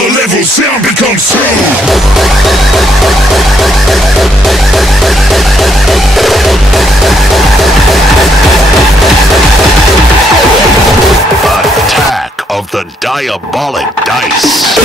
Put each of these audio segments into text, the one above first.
another level, sound becomes sound. Attack of the Diabolic Dice.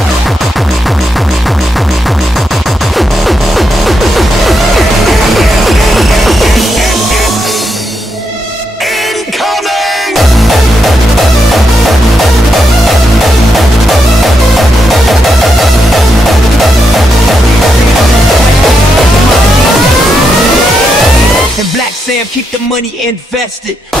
Keep the money invested. Study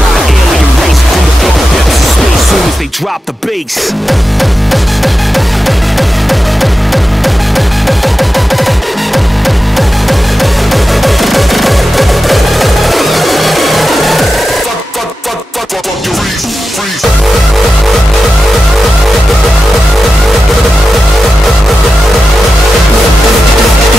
my alien race from the dark depths of space soon as they drop the bass.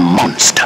Monster.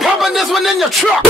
Pumping this one in your truck.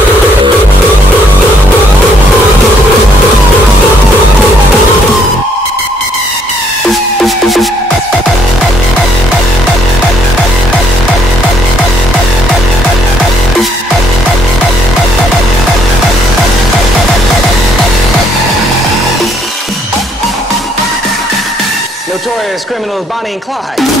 Notorious criminals Bonnie and Clyde.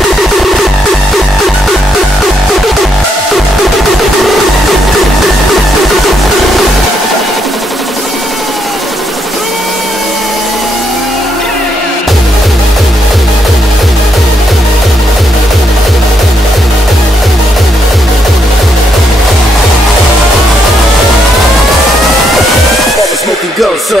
Smoking go, son.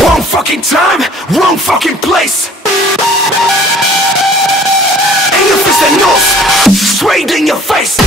Wrong fucking time, wrong fucking place. In your fist nose, straight in your face.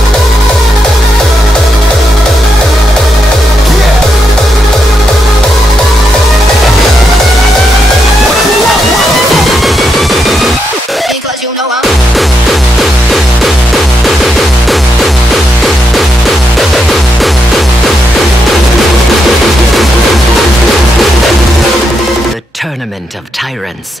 of tyrants.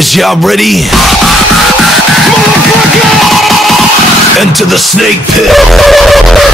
Is y'all ready? Motherfucker! Into the snake pit!